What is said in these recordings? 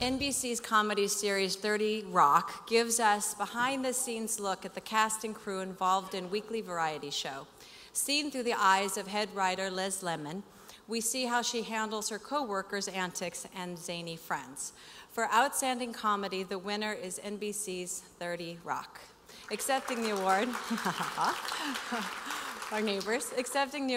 NBC's comedy series 30 Rock gives us behind the scenes look at the cast and crew involved in weekly variety show. Seen through the eyes of head writer Liz Lemon, we see how she handles her co-workers' antics and zany friends. For outstanding comedy, the winner is NBC's 30 Rock. Accepting the award, our neighbors, accepting the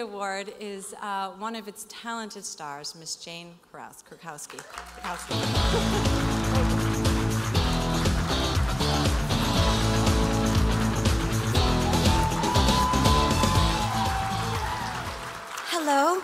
award is uh, one of its talented stars, Miss Jane Krakowski. Hello.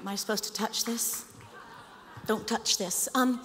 Am I supposed to touch this? Don't touch this. Um,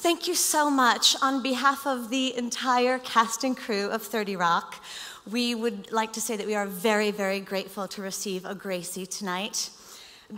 Thank you so much. On behalf of the entire cast and crew of 30 Rock, we would like to say that we are very, very grateful to receive a Gracie tonight.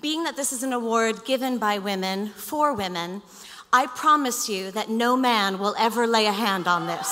Being that this is an award given by women for women, I promise you that no man will ever lay a hand on this.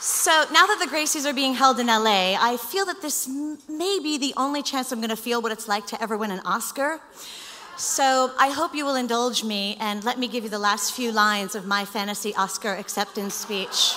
So now that the Gracies are being held in LA, I feel that this may be the only chance I'm going to feel what it's like to ever win an Oscar. So I hope you will indulge me and let me give you the last few lines of my fantasy Oscar acceptance speech.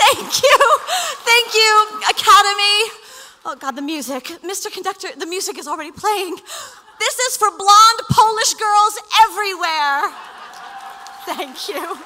Thank you. Thank you, Academy. Oh, God, the music. Mr. Conductor, the music is already playing. This is for blonde Polish girls everywhere. Thank you.